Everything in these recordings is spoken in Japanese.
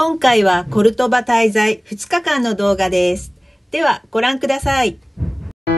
今回はコルトバ滞在2日間の動画です。ではご覧ください。こ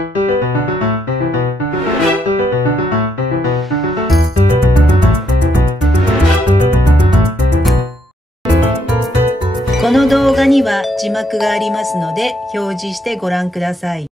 の動画には字幕がありますので表示してご覧ください。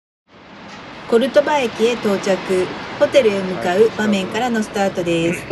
コルトバ駅へ到着、ホテルへ向かう場面からのスタートです。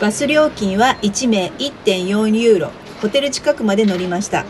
バス料金は1名1.4ユーロ。ホテル近くまで乗りました。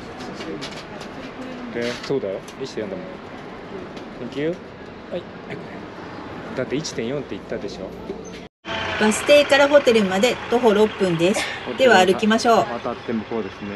でそうだよ。1.4だもん。Thank you はい。だって1.4って言ったでしょ。バス停からホテルまで徒歩6分です。では歩きましょう。渡って向こうですね。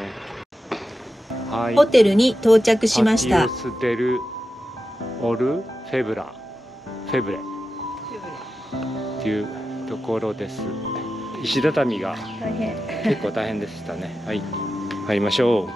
はい。ホテルに到着しました。アティ。オスデルオルフェブラ。フェブレ。っていうところです。石畳が。結構大変でしたね。はい入りましょ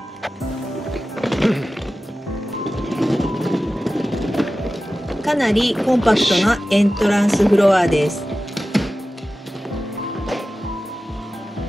かなりコンパクトなエントランスフロアです。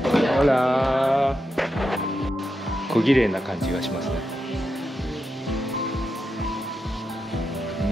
うほら小綺麗な感じがしますね、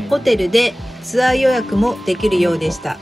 うん。ホテルでツアー予約もできるようでした。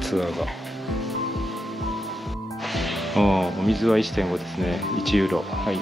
ツアーが。ああお水は1.5ですね。1ユーロ。はい。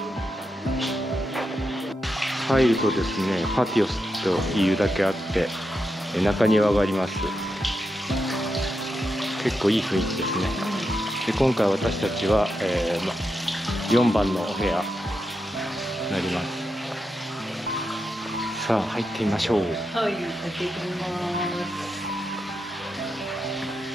入るとですねパティオスというだけあってえ中庭があります。結構いい雰囲気ですね。で今回私たちは、えーま、4番のお部屋になります。さあ入ってみましょう。はい、やっていきます。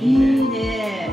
いいね。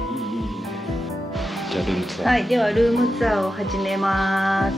じゃあルームツアー、はい、ではルームツアーを始めます。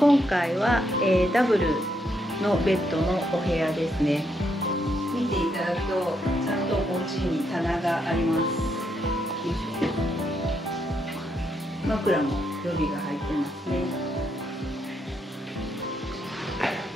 今回は、えーダブルのベッドのお部屋ですね。見ていただくとちゃんとお家に棚があります。枕も予備が入ってますね。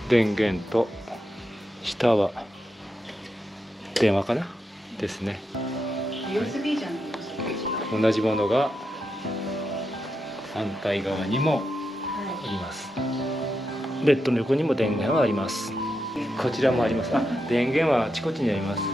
電源と下は電話かな？ですね。ない。同じものが反対側にもはあります。ベッドの横にも電源はあります。こちらもあります。あ電源はあちこちにあります。い。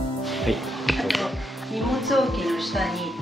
はい。荷物置きの下に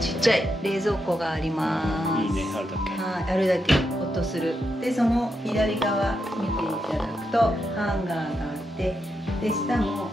ちっちゃい冷蔵庫があります。いいね。あるだけ。はい、あるだけホッとする。でその左側見ていただくとハンガーがあってで下も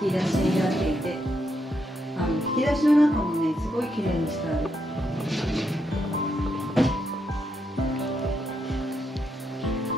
引き出しになっていてあの引き出しの中もねすごい綺麗にしてある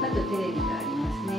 あとテレビがありますね。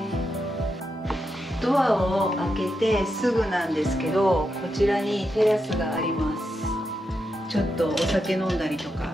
ドアを開けてすぐなんですけどこちらにテラスがあります。ちょっとお酒飲んだりとか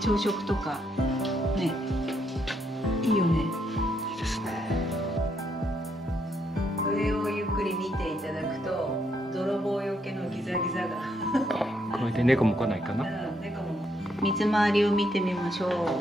朝食とかね。れで猫も来ないかな。うん水回りを見てみましょ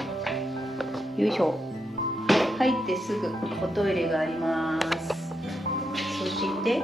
う。よいしょ。入ってすぐおトイレがあります。そして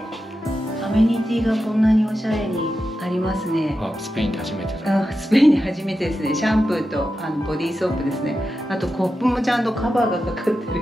アメニティがこんなにおしゃれにありますね。あスペインで初めてだ。あスペインで初めてですね。シャンプーとあのボディーソープですね。あとコップもちゃんとカバーがかかってる。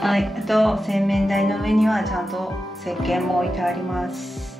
はいあと洗面台の上にはちゃんと石鹸も置いてあります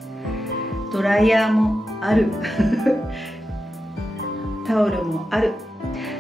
ドライヤーもある。タオルもある。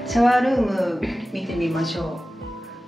シャワールーム見てみましょ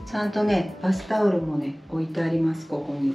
う。ちゃんとねバスタオルもね置いてありますここに。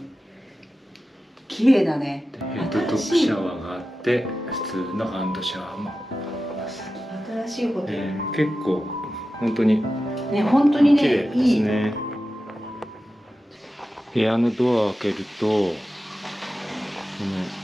綺麗だね。でヘッドトップシャワーがあって普通のハンドシャワーもあります、新しいホテル、えー結構本当にね本当に綺麗ですね。いい。ね部屋のドアを開けるとこの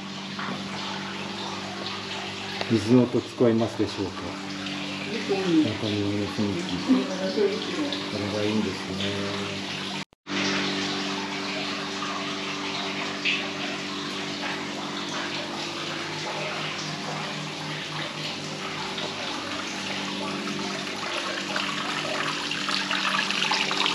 水の音聞こえますでしょうか？中庭の雰囲気これがいいんですね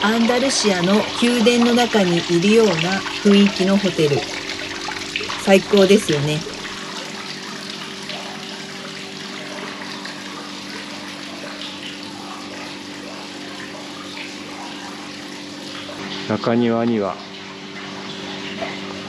アンダルシアの宮殿の中にいるような雰囲気のホテル。最高ですよね。中庭には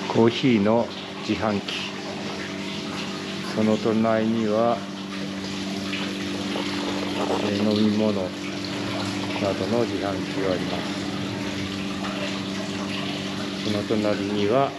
コーヒーの自販機。その隣にはえー飲み物などの自販機があります。その隣には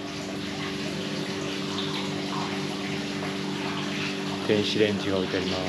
電子レンジが置いてあります。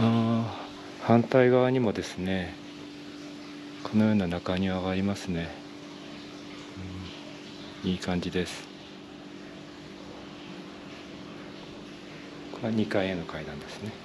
あ反対側にもですねこのような中庭がありますね、うんいい感じです。これは2階への階段ですね。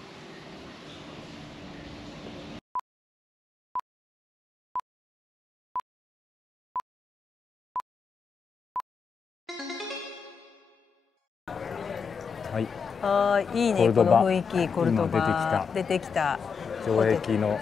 あーいいコルドバ。雰囲気コルドバ。今出てきた。城駅の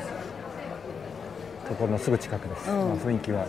ところのすぐ近くです、うん。まあ、雰囲気は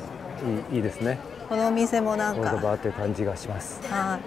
いいいいですね。このお店もなんコルドかバという感じがします。は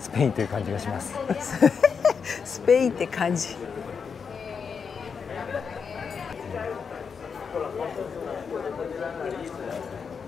スペインという感じがします。い スペインって感じ。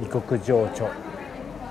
異国情緒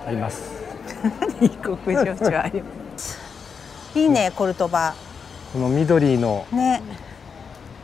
あります。異国情緒あります？いいねコルトバ。この緑のね、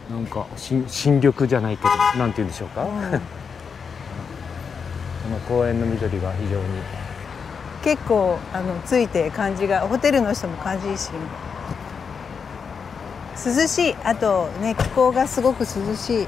なんか新新緑じゃないけどなんて言うんでしょうか、うん。この公園の緑が非常に。結構あのついて感じがホテルの人も感じいいし。涼しい。あとね気候がすごく涼しい。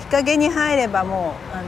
日陰に入ればもうあの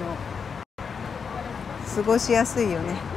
過ごしやすいよね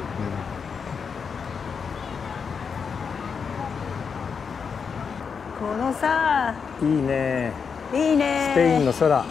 このさいいね。いいね。スペインの空。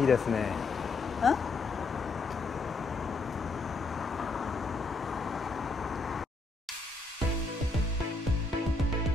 いいですね。あ？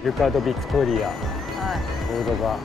ルカード・ビクトリア。はボードが。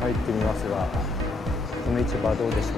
入ってみますがこの市場はどうでしょ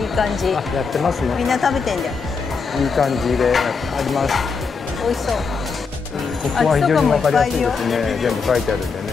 ういいい感じ。やってますね。みんな食べてんじゃん。いい感じであります。美味しそうここは非常に分かりやすいですね。全部書いてあるんでね。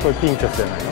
これピンチョスじゃないの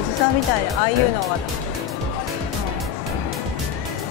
おじさんみたいなああいうのが。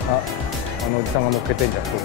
ああのおじさんが乗っけてんじゃんここに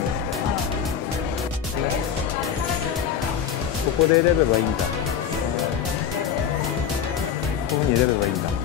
ここで入れればいいんだ。こういうふうに入れればいいんだ。ど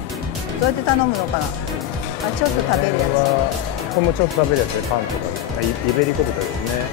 うやって頼むのかな。あちょっと食べるやこれもちょっと食べるやつでパンとかねあイイベリコ豚ですね。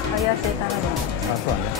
つああやって頼むあそうだね。はい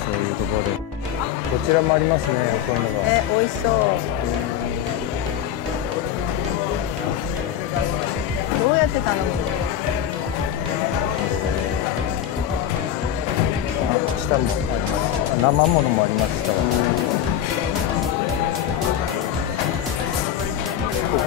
そういうところで。こちらもありますねそういうのがえ美味しそう。どうやって頼むの？あ下もあります。あ生ものもあります下は。こ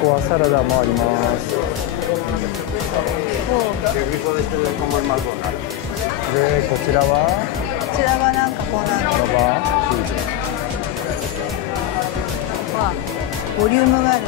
こはサラダもあります。でこちらは？こちらがなんかこうなんラかボリュームがある。ね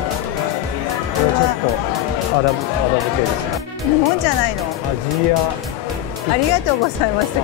これはちょっとアラブアラブ系ですね。日本じゃないの？アジア。ありがとうございます。これ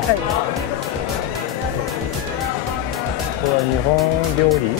は日本料理？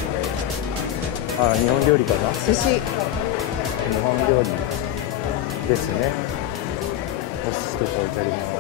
あ日本料理かな。寿司日本料理ですねお寿司とか置いてあります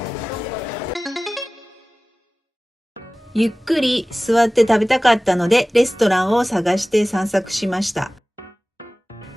ゆっくり座って食べたかったのでレストランを探して散策しました。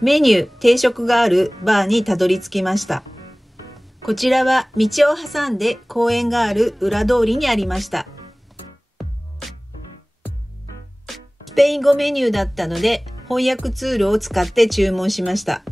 メニュー、定食があるバーにたどり着きました。こちらは道を挟んで公園がある裏通りにありました。スペイン語メニューだったので翻訳ツールを使って注文しました。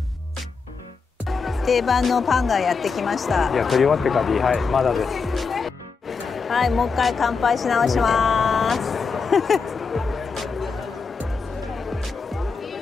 定番のパンがやってきましたい。や取り終わってからでいいはいまだですはい、もう一回乾杯し直しま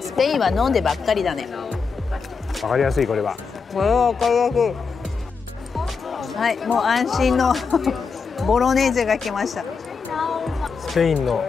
す。スペインは飲んでばっかりだね。わかりやすいこれはこれはわかりやすい。はいもう安心のボロネーゼが来ましたスペインの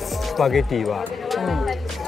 スパゲティはう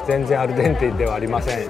全然アルデンテではありません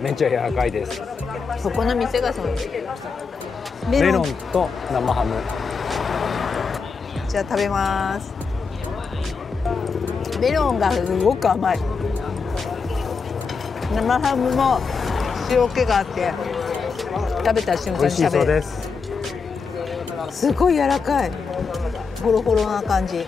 めっちゃ柔らかいですんそこの店がそうメメロンロンと生ハム。じゃあ食べます。メロンがすごく甘い。生ハムも塩気があって食べた瞬間に美味しいそう食べる。です。すごい柔らかい。ホロホロな感じ。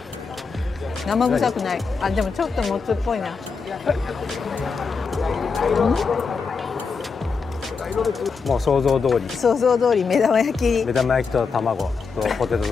生臭くない。あでもちょっともつっぽいな もう想像通り。想像通り目玉焼き。目玉焼きと卵とポテトで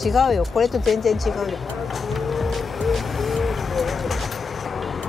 違うよ。これと全然違うよ。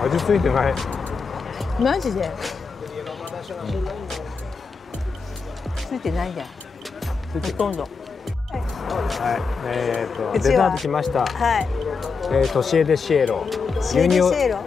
味付いてない。マジで？ついてないん。だよほとんど。はい。えー、とうちは。デザート来ました、はい。えー、トシエデシエロ。牛乳をリシエロ。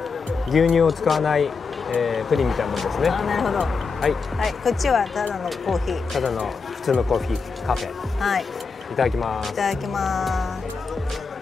牛乳を使わない、えープリンみたいなもんですね。あなるほど。はい。はい。こっちはただのコーヒー。ただの普通のコーヒーカフェ。はい。いいただきます。ただきます。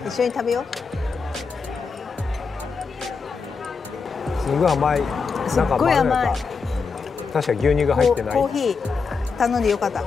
一緒に食べよすごい甘い。すっごい甘い。確か牛乳がう入ってない。コーヒー頼んでよかった。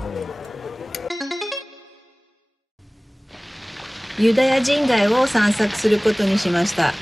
ユダヤ人街を散策することにしました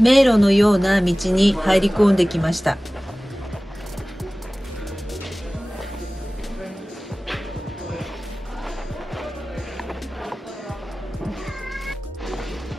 迷路のような道に入り込んできました。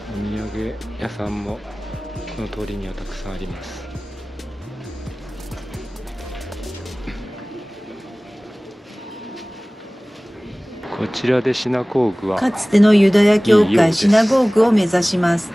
お土産屋さんもこの通りにはたくさんあります。こちらでシナゴーグはかつてのユダヤ教会シナゴーグを目指します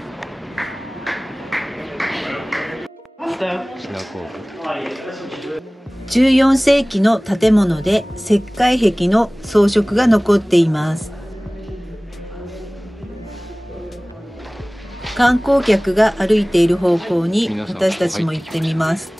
14世紀の建物で石灰壁の装飾が残っています。観光客が歩いている方向に私たちも行ってみます。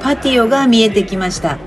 パティオが見えてきました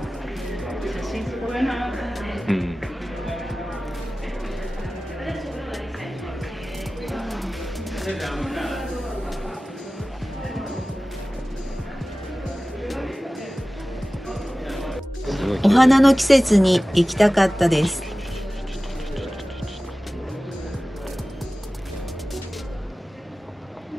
の季節に行きたかったです。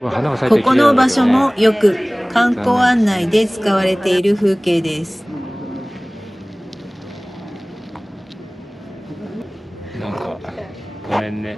ここの場所もよく観光案内で使われている風景です。なんかごめんね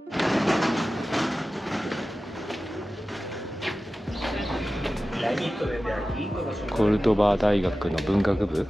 コルドバ大学の文学部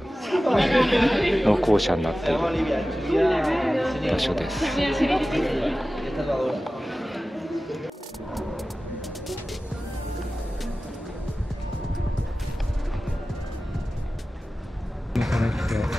の校舎になっている場所です。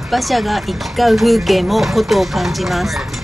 馬車が行き交う風景もことを感じます。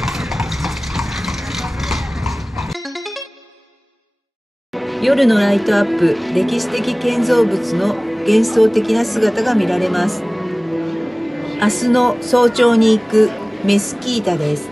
夜のライトアップ歴史的建造物の幻想的な姿が見られます。明日の早朝に行くメスキータです。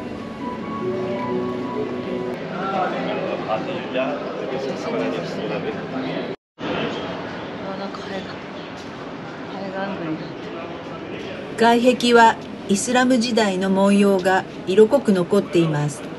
外壁はイスラム時代の文様が色濃く残っています。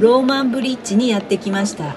ローマンブリッジにやってきました。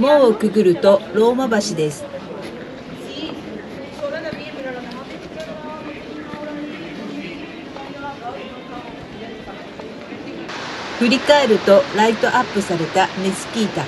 門をくぐるとローマ橋です。振り返るとライトアップされたメスキータ。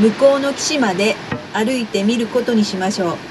向こうの岸まで歩いてみることにしましょう。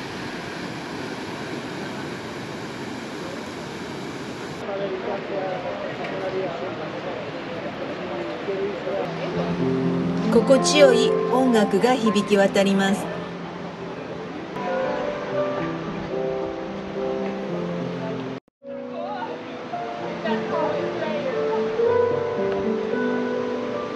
心地よい音楽が響き渡ります。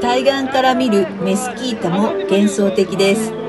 対岸から見るメスキータも幻想的です。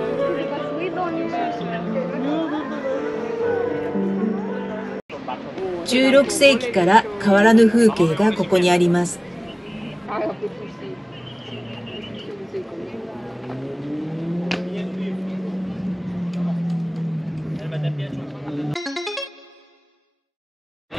16世紀から変わらぬ風景がここにあります。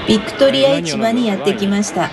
ビクトリア市場にやってきました。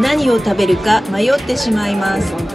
何を食べるか迷ってしまいます。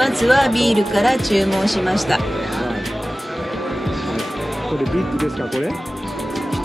まずはビールから注文しました。これビッグですかこれ？きっ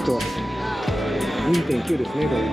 と。2.9ですねこれ。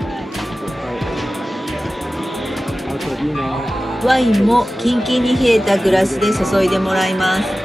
ワインもキンキンに冷えたグラスで注いでもらいます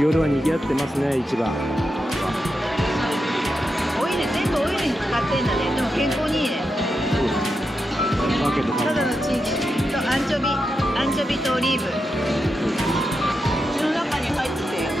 夜は賑わってますね市場オイル全部オイルに使ってんだね。でも健康にいいね。マーケットただのチーズとアンチョビアンチョビとオリーブ。口の中に入ってて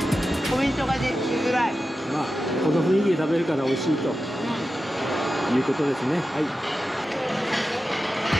コメントが出づらい。まあこの雰囲気で食べるから美味しいと。いうことですね。はい。は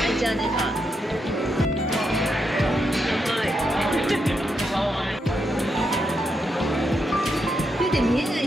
いじゃあねさ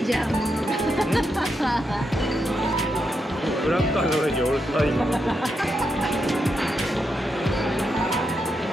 じゃん。ブラッカーの上にオールスター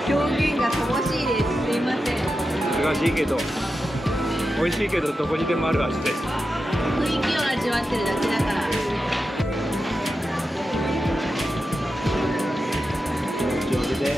表現が乏しいですすいません難しいけど美味しいけどどこにでもある味。です雰囲気を味わってるだけだから上手で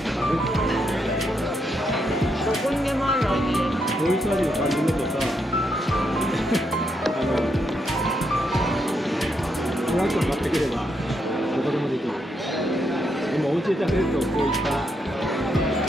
どこにでもある味。ですオールスターの感じるとさラックが買ってくればどこでもできる。でもお家で食べるとこういった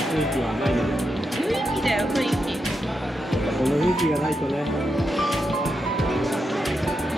雰囲気はないので。雰囲気だよ雰囲気。この雰囲気がないとね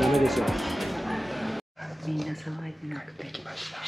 ダメでしょみんな騒いでなくて帰ってきました。帰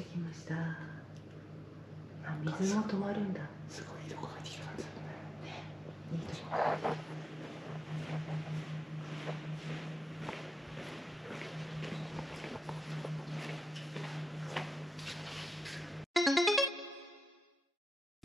ってきました。あ水も止まるんだ。すごいいいとこ帰ってきたんですよね。いいとこ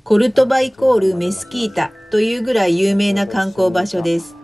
コルトバイコールメスキータというぐらい有名な観光場所です。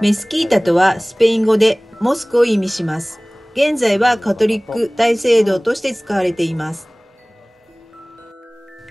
メスキータとはスペイン語でモスクを意味します。現在はカトリック大聖堂として使われています。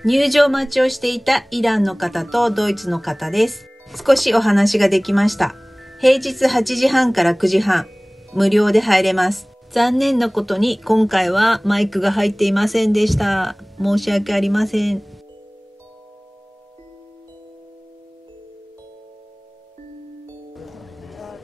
入場待ちをしていたイランの方とドイツの方です。少しお話ができました。平日8時半から9時半、無料で入れます。残念なことに今回はマイクが入っていませんでした。申し訳ありません。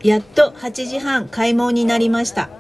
やっと8時半開門になりました。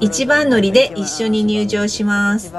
一番乗りで一緒に入場します。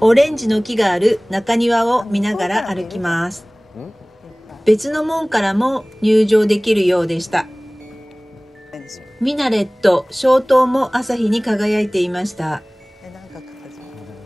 オレンジの木がある中庭を見ながら歩きます。別の門からも入場できるようでした。ミナレット消灯も朝日に輝いていました。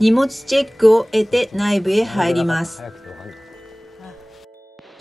荷物チェックを得て内部へ入ります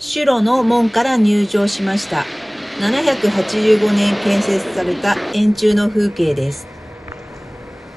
シュロの門から入場しました。785年建設された円柱の風景です。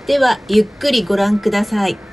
ではゆっくりご覧ください。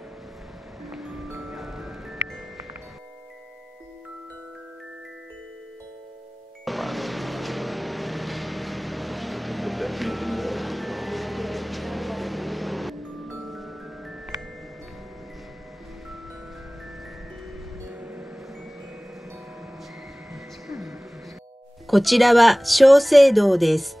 こちらは小聖堂です。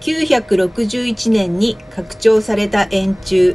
961年に拡張された円柱。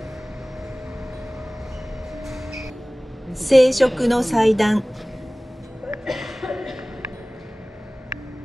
聖職の祭壇。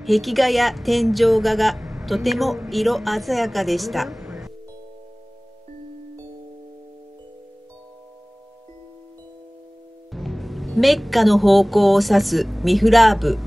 壁画や天井画がとても色鮮やかでした。メッカの方向を指すミフラーブ。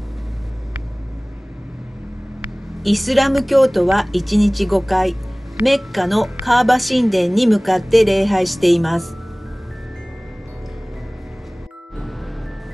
イスラム教徒は1日5回メッカのカーバ神殿に向かって礼拝しています。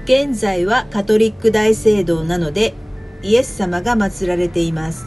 現在はカトリック大聖堂なのでイエス様が祀られています。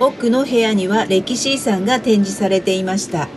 奥の部屋には歴史遺産が展示されていました。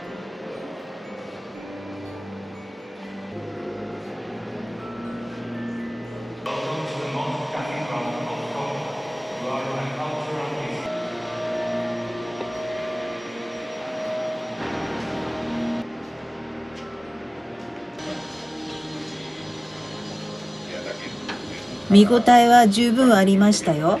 見応えは十分ありましたよ。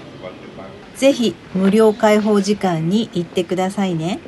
ぜひ無料開放時間に行ってくださいね。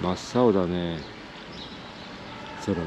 真っ青だね。空が。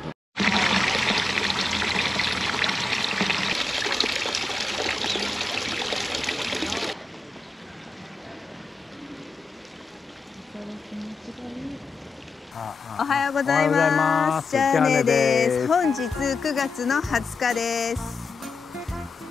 おはようございおはようございまますす。じゃあねです。本日9月の20日です、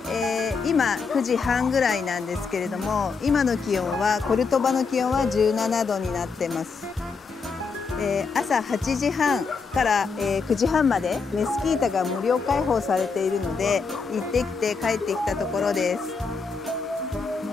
えー今9時半ぐらいなんですけれども今の気温はコルトバの気温は17度になってます、えー朝8時半から、えー9時半までメスキータが無料開放されているので行ってきて帰ってきたところです。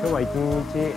今日は一日、え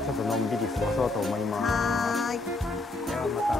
ーちょっとのんびり過ごそうと思います。はーい。ではまた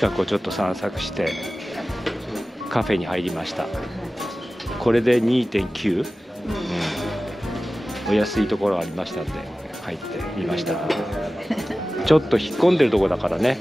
近くをちょっと散策してカフェに入りました。これで2.9、うん、お安いところありましたんで入ってみました。ちょっと引っ込んでるところだからね。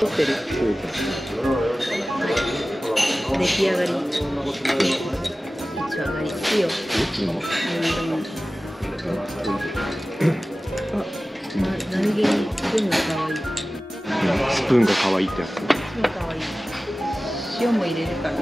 撮ってる出来上がり一丁上がりいいよプーンが可愛いってやつ。塩も入れるから、ね。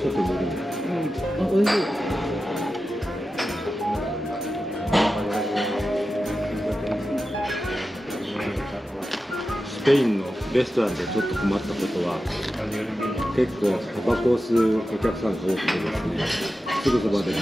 ちょっと無理。うん、美味しい。スペインのレストランでちょっと困ったことは結構タバコを吸うお客さんが多くてですねすぐそばでも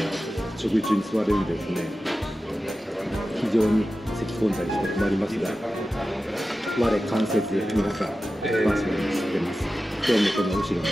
食事に座れるんですね非常に咳き込んだりして困りますが我関節皆さんバスで吸ってます。今日もこの後ろに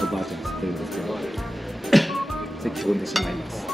おばあちゃん吸ってるんですけど咳き込んでしまいます。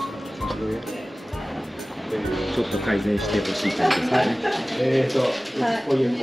ちょっと改善してほしい感じですね。えーと、お湯、お湯。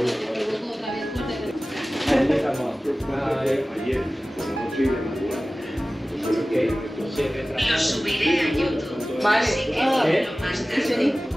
Besito. ありがとうござ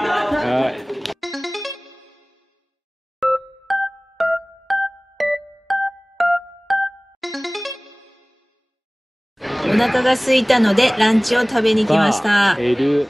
腹が空いたのでランチを食べに来ました。エル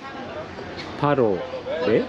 パロで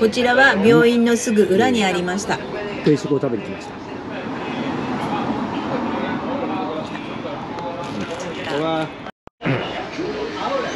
こちらは病院のすぐ裏にありました。定食を食べに来ました。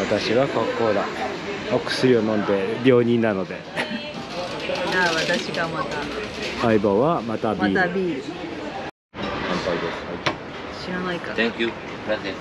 私はココーラお薬を飲んで病人なので。じゃあ私がまた。相棒はまたビール。またビール。乾杯です、知らないから。Thank you. Gracias.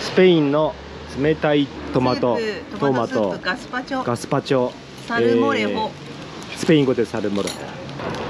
スペインの冷たいトマトトマトガスパチョ。ガスパチョサルモレホ。えースペイン語でサルモレホ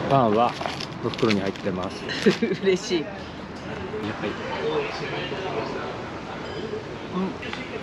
パンは袋に入ってます 嬉しい。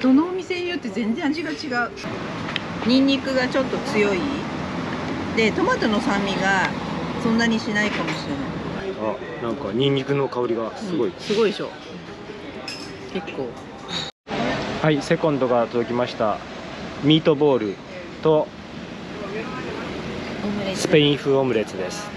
どのお店によって全然味が違う。ニンニクがちょっと強い。で、トマトの酸味がそんなにしないかもしれない。あなんかニンニクの香りがすごい、うんすごいでしょ。結構。はいセコンドが届きました。ミートボールとスペイン風オムレツです。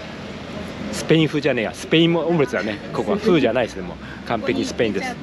スペイン風じゃねえや。スペインオムレツだね。ここは。風じゃないですねも。う 完璧にスペインです。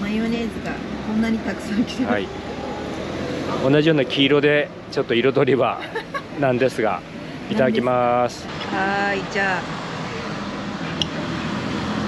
マヨネーズがこんなにたくさん来てる。はい。同じような黄色でちょっと彩りはなんですが いただきますはーい、じゃあ。こ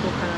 こから。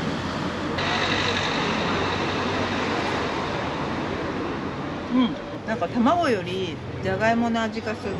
うん、なんか卵よりじゃがいもの味がすごく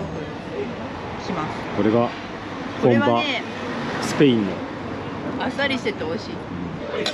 します。これがこれ本場はね、スペインのあっさりしてて美味しい。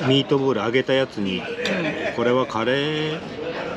ミートボール揚げたやつに、これはカレー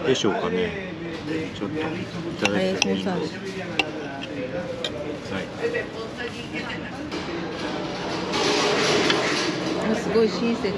でしょうかね。ちょっといただいてみます。すごい親切だよ。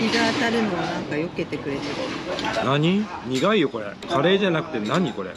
日が当たるのをなんか避けてくれてる。何？苦いよこれカレーじゃなくて何これ？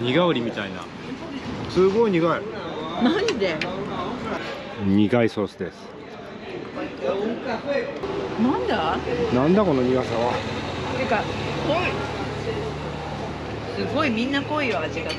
苦りみたいなすごい苦い何で？苦いソースですなんだ？なんだこの苦さはてか濃い。すごいみんな濃いよ味が。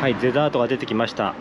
はいデザートが出てきました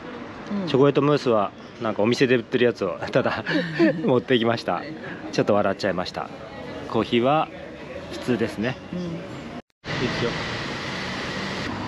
うんチョコレートムースはなんかお店で売ってるやつを ただ 持ってきましたちょっと笑っちゃいましたコーヒーは普通ですねうん。いいですよ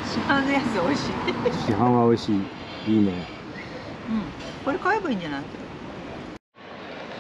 市販のやつ美味しい。市販は美味しいいいねうん。これ買えばいいんじゃない？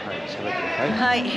はい喋ってくださいはい。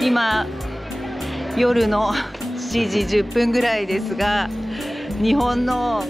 今夜の7時10分ぐらいですが、日本の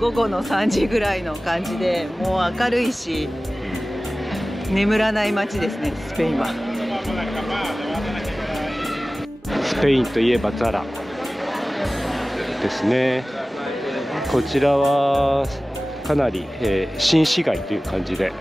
午後の3時ぐらいの感じで、もう明るいし眠らない街ですね。スペインは。スペインといえばザラですねこちらはかなり、えー新市街という感じで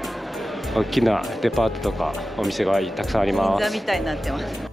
大きなデパートとかお店がたくさんありますみたいになってます。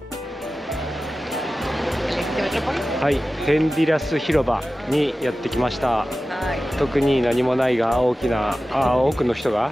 はいテンディラス広場にやってきました。はい。特に何もないが大きなあ多くの人が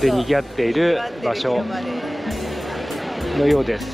で賑わっている場所のようです。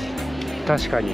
確かに。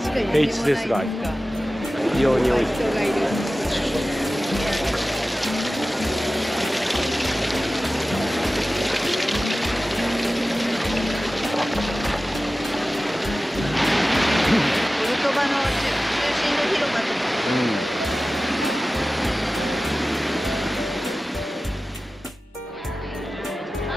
確かに。平地ですが非常に多い。人がいる。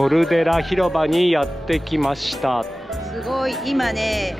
コルデラ広場にやってきました。すごい。今ね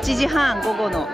7時半午後の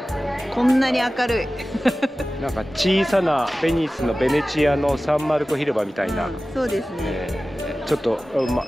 こんなに明るい、なんか小さなベニスのベネチアのサンマルコ広場みたいな、うんそうですね、えーちょっと、うんま、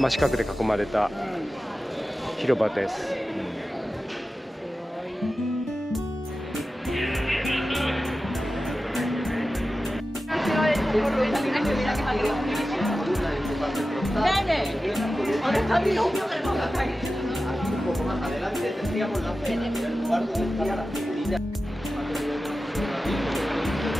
真四角で囲まれた広場です、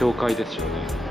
教会ですよね。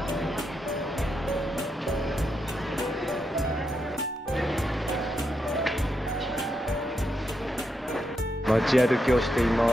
街歩きをしていま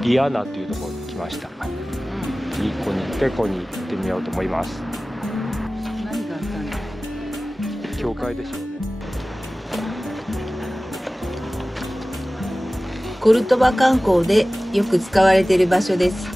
す。ギアナというところに来ました。いい子にテコに行ってみようと思います。何があったんだ教会でしょうね。コルトバ観光でよく使われている場所です。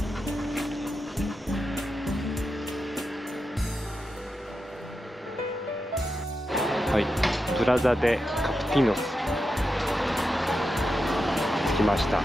ザでカプティノス着きました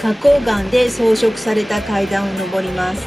花崗岩で装飾された階段を上ります。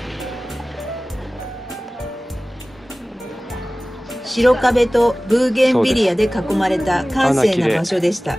白壁とブーゲンビリアで囲まれた閑静な場所でした。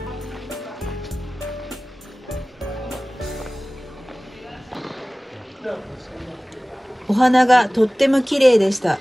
お花がとっても綺麗でした。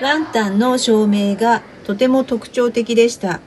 ランタンの照明がとても特徴的でした。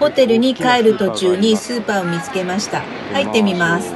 ホテルに帰る途中にスーパーを見つけました。入ってみます。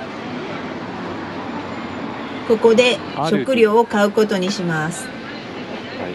ここで食料を買うことにします。はい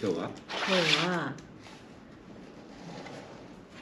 今日は？今日は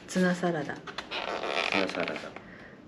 ツナサラダ。ツナサラダ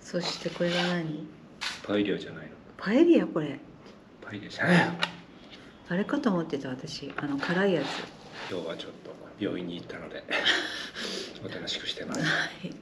そしてこれが何？パエリアじゃないの？パエリアこれ。パエリアじゃないの？あれかと思ってた私。あの辛いやつ。今日はちょっと病院に行ったので おとなしくしてますはい。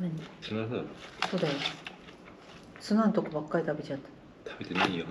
何？ツナサラダそうだよ？ツナのとこばっかり食べちゃった。食べてないよ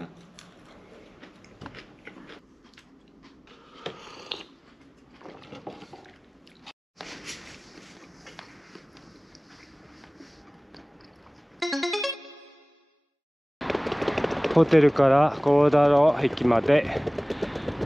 ホテルからコーダロ駅まで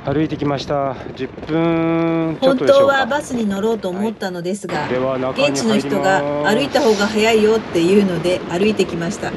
歩いてきました10分ちょっ本当はバスに乗ろうと思ったのですが、では中に現地の人が歩いた方が早いよっていうので歩いてきました。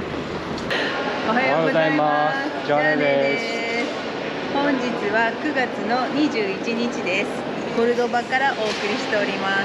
おはようございます。ジョアネですす。本日は9月の21日です。コルドバからお送りしております。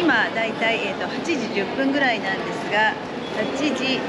今だいたいえっと8時10分ぐらいなんですが、8時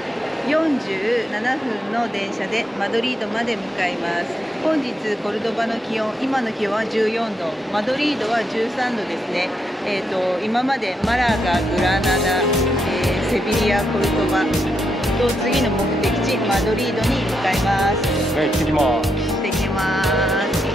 47分の電車でマドリードまで向かいます。本日コルドバの気温、今の気温は14度、マドリードは13度ですね。えっ、と今までマラガ、グラナダ、えーセビリア、コルドバ。と次の目的地マドリードに向かいますはい行ってきます行ってきます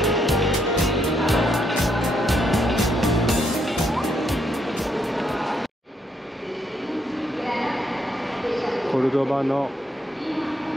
コルドバの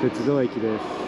鉄道駅です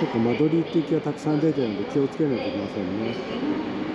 結構マドリード行きがたくさん出てるので気をつけないといけませんね。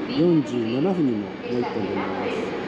47分にももう一本出ます。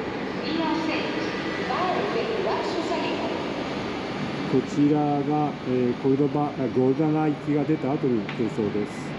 こちらが、えー、コルドバあゴールダナ行きが出た後に来るそうです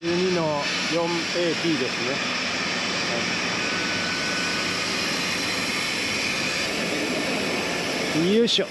12の 4AP ですね。よいしょ。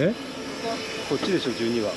え？こっちでしょ12は。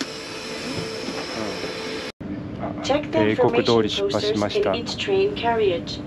Check the 帝国通り出発しました in each train carriage.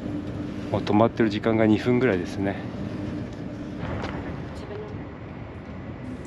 もう止まってる時間が2分ぐらいですね。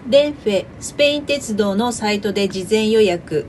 レンフェスペイン鉄道のサイトで事前予約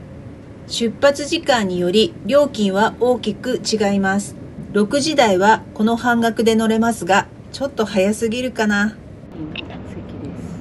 出発時間により料金は大きく違います。6時台はこの半額で乗れますがちょっと早すぎるかな。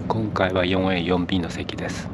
今回は 4A4B の席です。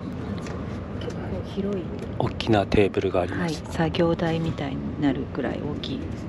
結構広い。大きなテーブルがありはいます。作業台みたいになるくらい大きいです。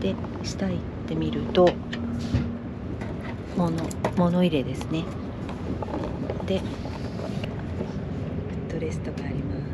で下行ってみると物物入れですね。でフットレストがあります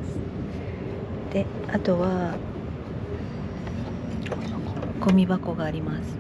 であとはゴミ箱があります。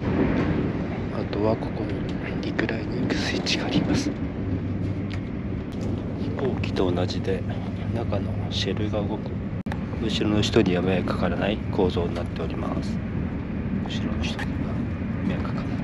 あとはここにリクライニングスイッチがあります。飛行機と同じで中のシェルが動く。後ろの人には迷惑かからない構造になっております。後ろの人には迷惑かからない、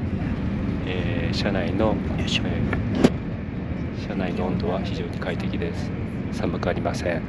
えー車内の、えー車内の温度は非常に快適です。寒くありません。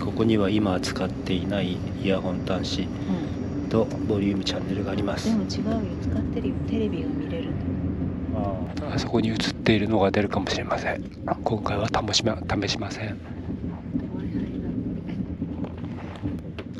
ここには今使っていないイヤホン端子うん。とボリュームチャンネルがあります。でも違うよ。使ってるよ。テレビが見れるんだよあそこに映っているのが出るかもしれません。今回は試しま試しません。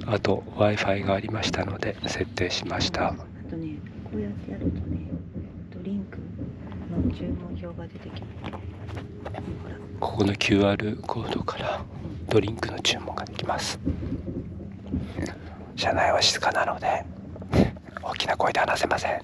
あと w i f i がありましたので設定しました。あとねこうやってやるとねドリンクの注文表が出てきますここの QR コードからドリンクの注文ができます。車内は静かなので大きな声で話せません。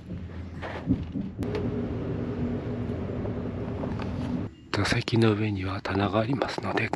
座席の上には棚がありますので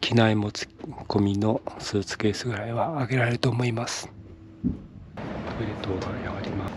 機内持ち込みのスーツケースぐらいは上げられると思います。トイレ等があります。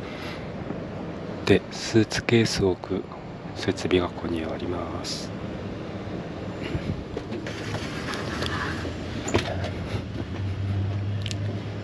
でスーツケースを置く設備がここにあります。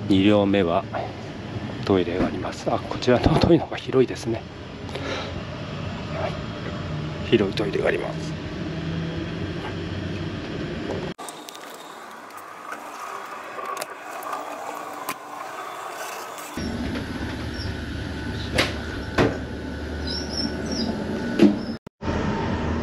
2両目はトイレがあります。あこちらのトイレの方が広いですね、はい、広いトイレがあります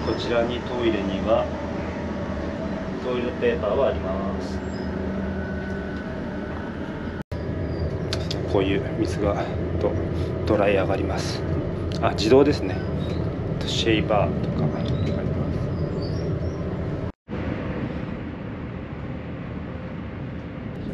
こちらにトイレにはトイレットペーパーはあります。こういう水がとドライヤーがあります。あ自動ですね。シェイバーとかあります。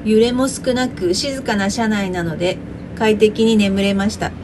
揺れも少なく静かな車内なので快適に眠れましたレン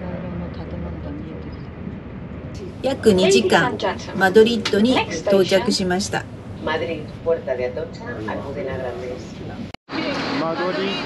ガ色の建物が見えてきた約2時間マドリッドに到着しました.マドリー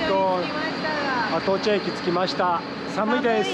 ドアトーチェ駅着きました。寒いです。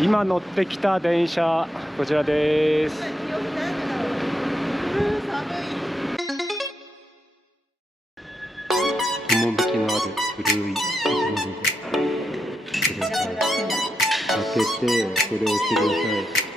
今乗ってきた電車こちらです。趣のある古い開けてこれを押してください